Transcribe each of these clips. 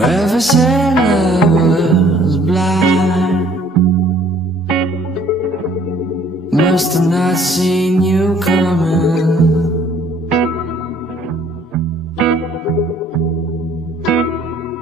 Never said I was blind. Must have not seen you coming.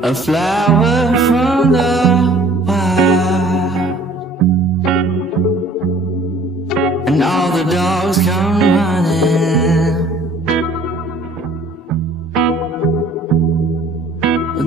A flower from the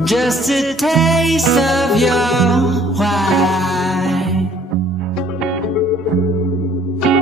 Just a taste of your wine.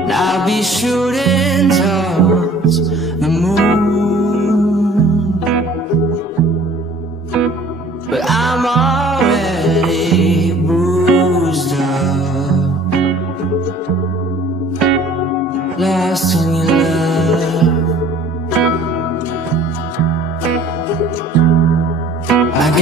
I'll be shooting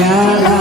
I